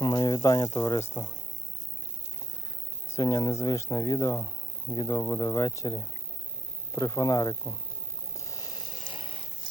Моє вітання товариство. Сьогодні незвичне відео. Відео буде ввечері при фонарику.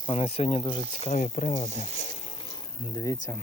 У мене сьогодні дуже цікаві прилади. Дивіться.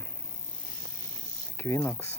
Equinox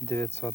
900.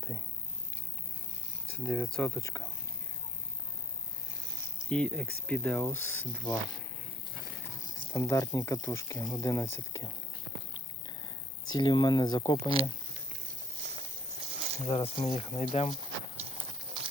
Це 900 і Expedeus 2. Стандартні катушки 11. Цілі в мене закопані. Зараз ми їх знайдемо.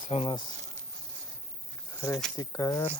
Це у нас хрестик КР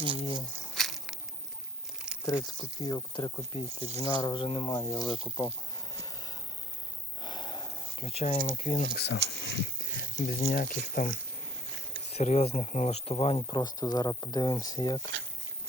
і 30 копійок, 3 копійки. Динара вже немає, я викупав. Включаємо Equinox. Без ніяких там серйозних налаштувань. Просто зараз подивимося, як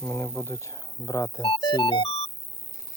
вони будуть брати цілі.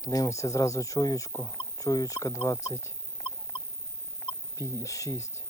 Дивимося зразу чуючку. Чуючка 26.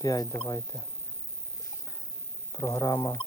5 давайте. Програма.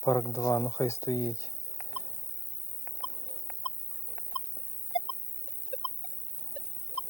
Парк 2, ну хай стоїть.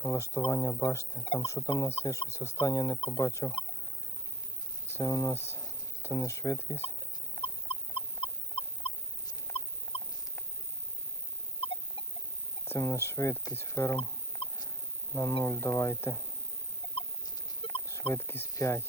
Налаштування башти. Там що там у нас є? Щось останнє не побачив. Це у нас це не швидкість. Це на швидкість ферм на 0 давайте. Швидкість 5.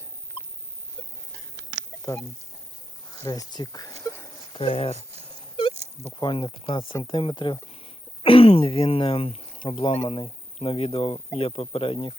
Так, хрестик ТР буквально 15 сантиметрів. Він е, обламаний. На відео є попередніх.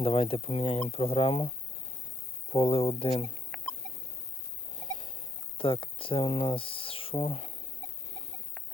Давайте поміняємо програму. Поле 1. Так, це у нас що?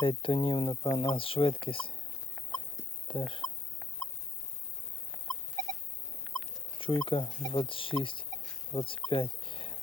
5 тонів, напевно, а швидкість теж. Чуйка 26, 25.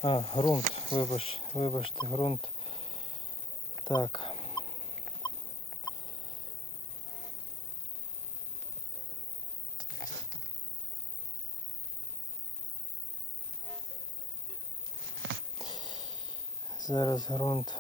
А, ґрунт, вибач, вибачте, ґрунт. Так. Зараз ґрунт.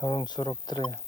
Ґрунт 43.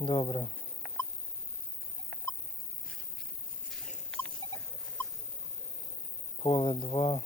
Добре. Поле 2.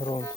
Грунт.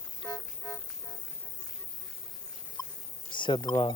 52.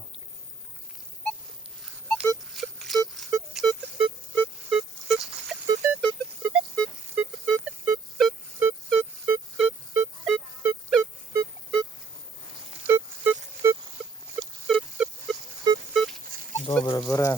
Добре, бере.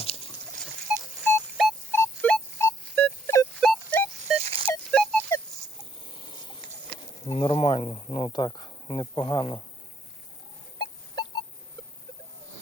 Ну так, непогано.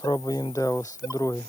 Пробуємо Деус другий.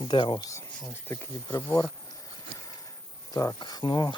Деус. Ось такий прибор. Так, ну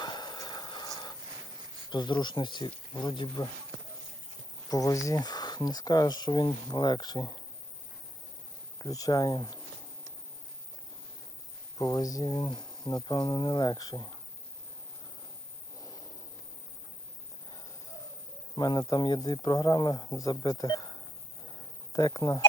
по зручності вроді би по вазі не скажу, що він легший. Включаємо. По вазі він, напевно, не легший. У мене там є дві програми забитих Текна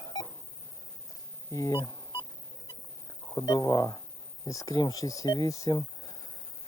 і ходова. Іскрім 6,8,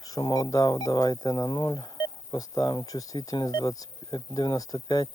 Шумовдав давайте на 0. Поставимо чувствительність 20, е, 95.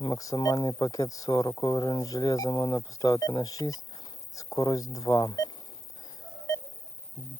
Максимальний пакет 40. Уровень железа можна поставити на 6. Скорость 2.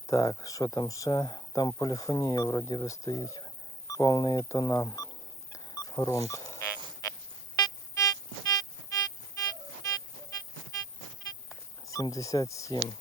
Так, що там ще? Там поліфонія вроді би стоїть. Повний тона. Грунт. Сімдесят сім.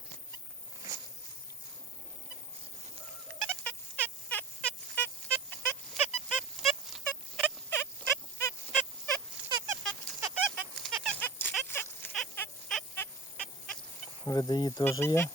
ВДІ теж є.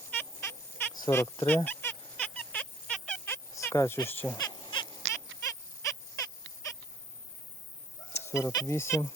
43. Скачуще. 48.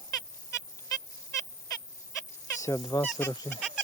52, 46.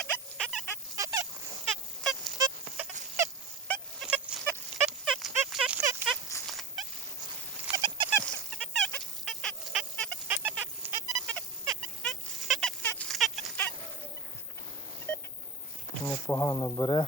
Непогано бере.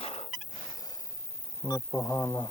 Непогано.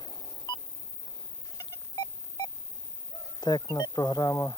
Текна програма.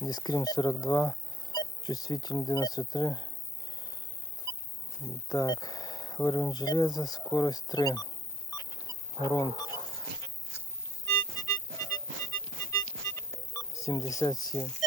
Дискрім 42. Чувствительный 93. Так. Уровень железа. Скорость 3. Грунт. 77.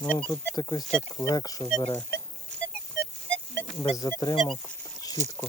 Ну тут якось так легше бере. Без затримок, чітко.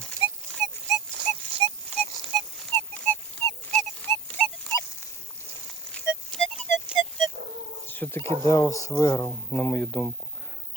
Все-таки Деос виграв, на мою думку.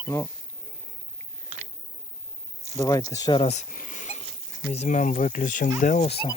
Ну, давайте ще раз візьмемо, виключимо Деоса.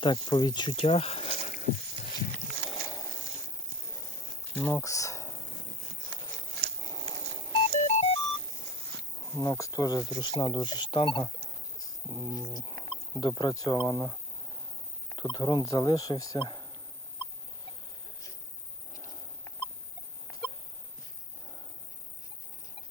Так, по відчуттях. Нокс. Нокс теж зручна дуже штанга. Допрацьована. Тут ґрунт залишився.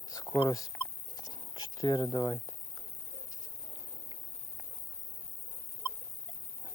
Скорость 4 давайте.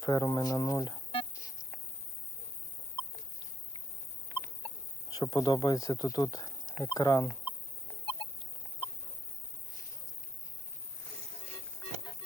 Феруми на 0. Що подобається, то тут екран.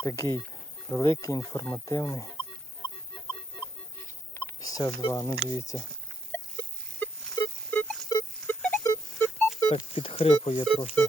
Такий великий, інформативний. 52, ну дивіться. Так підхрипує трохи.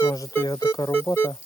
Може то його така робота.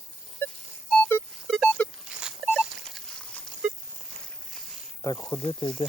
Так, ходити йде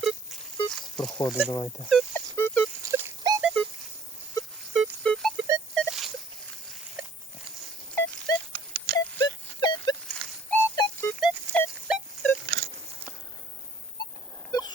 з проходу давайте.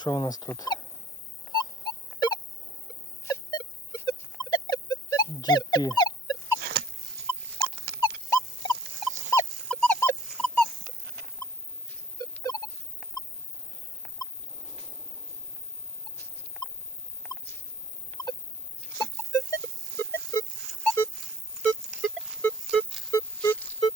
Що у нас тут? GP.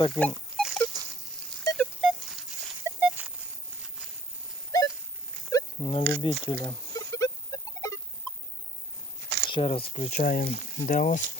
Так він. На любителя. Ще раз включаємо Деос.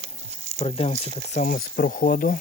Пройдемося так само з проходу.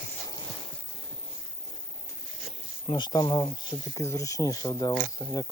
Ну штанга все-таки зручніша в Деоса, як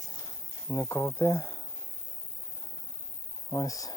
не крути. Ось.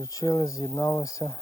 Включили, з'єдналося.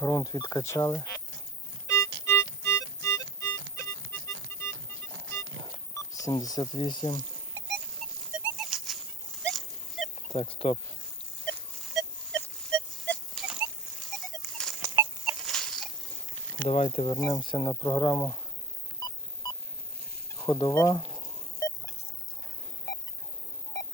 Грунт відкачали. Сімдесят вісім. Так, стоп. Давайте вернемося на програму ходова.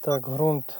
Так, ґрунт.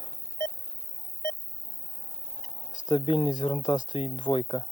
Стабільність ґрунта стоїть двойка.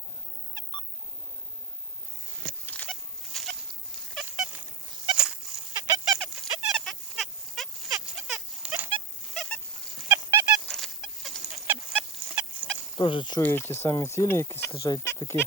Теж чую ті самі цілі, якісь лежать такі.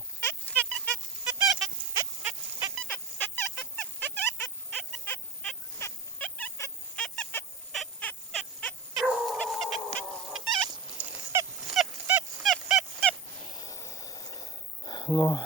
Ну,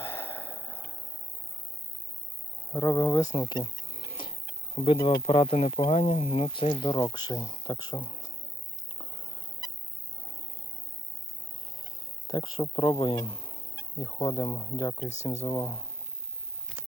робимо висновки. Обидва апарати непогані, ну цей дорогший. Так що. Так що пробуємо і ходимо. Дякую всім за увагу.